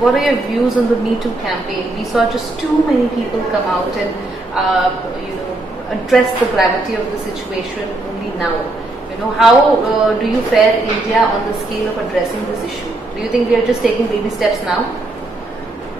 What are your views on the Me Too campaign? We saw just too many people come out and, uh, you know, address the gravity of the situation only now. You know, how uh, do you fare India on the scale of addressing this issue? Do you think we are just taking baby steps now?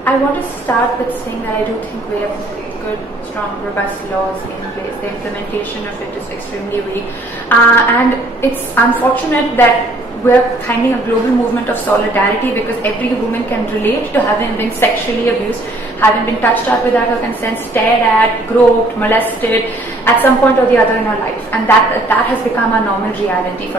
I want to start with saying that I do think we have good, strong, robust laws in place. The implementation of it is extremely weak. Uh, and it's unfortunate that we're finding a global movement of solidarity because every woman can relate to having been sexually abused, having been touched up without her consent, stared at, groped, molested at some point or the other in her life. And that that has become a normal reality for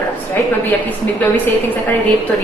us, right? Where we at least where we say things like, I raped or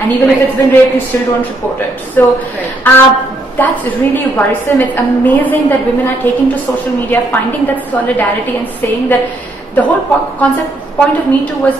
and even right. if it's been raped, you still don't report it. So right. uh, that's really worrisome. It's amazing that women are taking to social media, finding that solidarity and saying that the whole concept point of Me Too was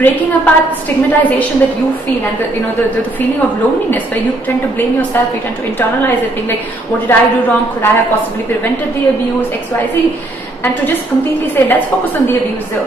breaking apart the stigmatization that you feel and the you know the, the, the, feeling of loneliness where you tend to blame yourself, you tend to internalize it, being like, what did I do wrong? Could I have possibly prevented the abuse? X, Y, Z, and to just completely say, let's focus on the abuser.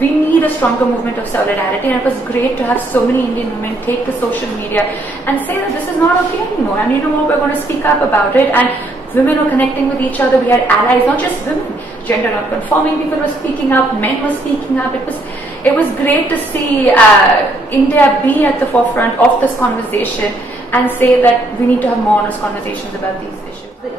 We need a stronger movement of solidarity and it was great to have so many Indian women take to social media and say that this is not okay anymore and you know what, we're going to speak up about it and women were connecting with each other, we had allies, not just women, gender non-conforming people were speaking up, men were speaking up, it was it was great to see uh, India be at the forefront of this conversation and say that we need to have more honest conversations about these issues. The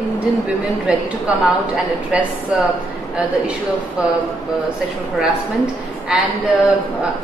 Indian women ready to come out and address uh, uh, the issue of uh, uh, sexual harassment and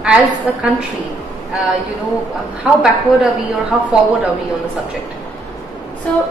as a country, you know, how backward are we or how forward are we on the subject? So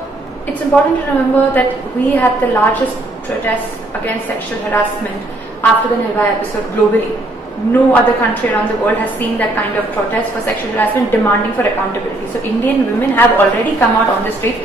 it's important to remember that we had the largest protests against sexual harassment after the Nirbhaya episode globally. No other country around the world has seen that kind of protest for sexual harassment demanding for accountability. So Indian women have already come out on the street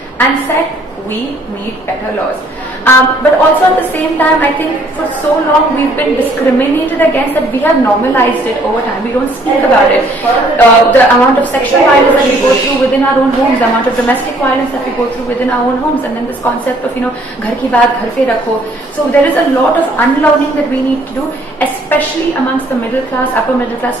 and said we need better laws. Um, but also at the same time, I think for so long we've been discriminated against that we have normalized it over time. We don't speak about it. Uh, the amount of sexual violence that we go through within our own homes, the amount of domestic violence that we go through within our own homes, and then this concept of, you know, ghar ki baat ghar fe rakho. So there is a lot of unlearning that we need to do, especially amongst the middle class, upper middle class,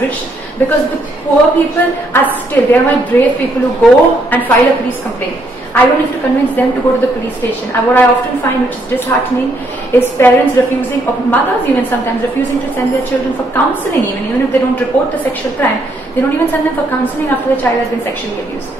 rich, because the poor people are still, they are my brave people who go and file a police complaint I don't have to convince them to go to the police station. And what I often find, which is disheartening, is parents refusing, or mothers even sometimes refusing to send their children for counseling, even even if they don't report the sexual crime, they don't even send them for counseling after the child has been sexually abused.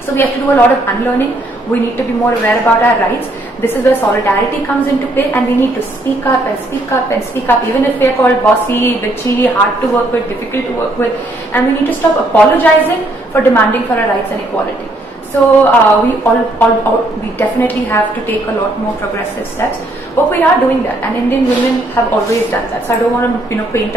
So we have to do a lot of unlearning. We need to be more aware about our rights. This is where solidarity comes into play, and we need to speak up and speak up and speak up, even if we are called bossy, bitchy, hard to work with, difficult to work with. And we need to stop apologizing for demanding for our rights and equality. So uh, we all, all, all, we definitely have to take a lot more progressive steps. But we are doing that, and Indian women have always done that. So I don't want to you know paint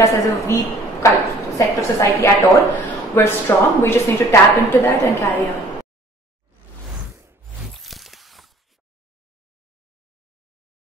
us as a weak sect of society at all. We're strong. We just need to tap into that and carry on.